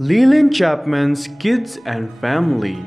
Leland Chapman's Kids and Family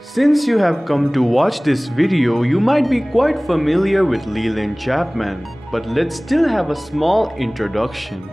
Since you have come to watch this video, you might be quite familiar with Leland Chapman, but let's still have a small introduction.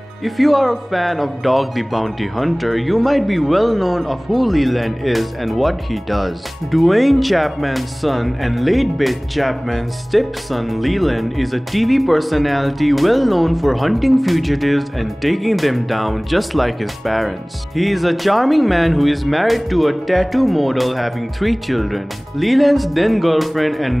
If you are a fan of Dog the Bounty Hunter, you might be well known of who Leland is and what he does. Duane Chapman's son and late Beth Chapman's stepson Leland is a TV personality well known for hunting fugitives and taking them down just like his parents. He is a charming man who is married to a tattoo model having three children. Leland's then girlfriend and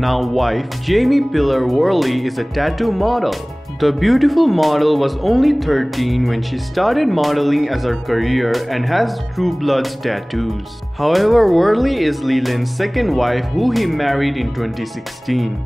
now wife, Jamie Pilar Worley is a tattoo model. The beautiful model was only 13 when she started modeling as her career and has True Blood's tattoos. However, Worley is Leland's second wife who he married in 2016.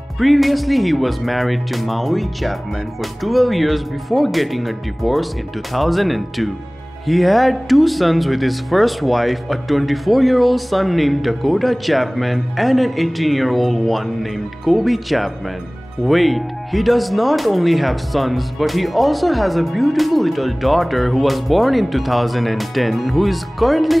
Previously, he was married to Maui Chapman for 12 years before getting a divorce in 2002. He had two sons with his first wife, a 24-year-old son named Dakota Chapman and an 18-year-old one named Kobe Chapman. Wait, he does not only have sons, but he also has a beautiful little daughter who was born in 2010 who is currently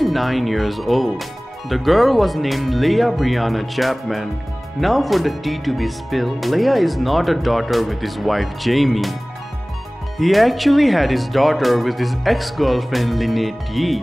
9 years old. The girl was named Leia Brianna Chapman. Now for the tea to be spilled, Leia is not a daughter with his wife Jamie. He actually had his daughter with his ex-girlfriend Lynette Yee.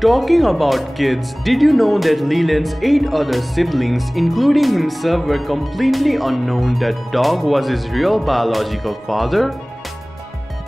Talking about kids, did you know that Leland's 8 other siblings, including himself, were completely unknown that Dog was his real biological father?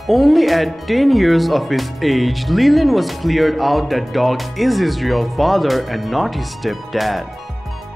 Only at 10 years of his age, Leland was cleared out that Dog is his real father and not his stepdad.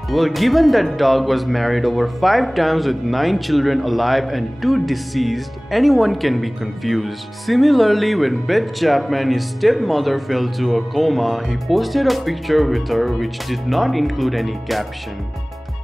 Well, given that Dog was married over 5 times with 9 children alive and 2 deceased, anyone can be confused. Similarly, when Beth Chapman, his stepmother, fell to a coma, he posted a picture with her which did not include any caption.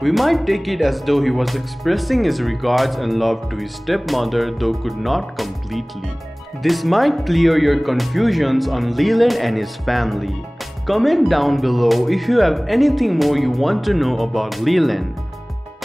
We might take it as though he was expressing his regards and love to his stepmother, though could not completely. This might clear your confusions on Leland and his family. Comment down below if you have anything more you want to know about Leland.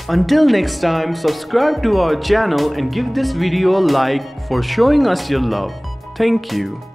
Until next time, subscribe to our channel and give this video a like for showing us your love. Thank you.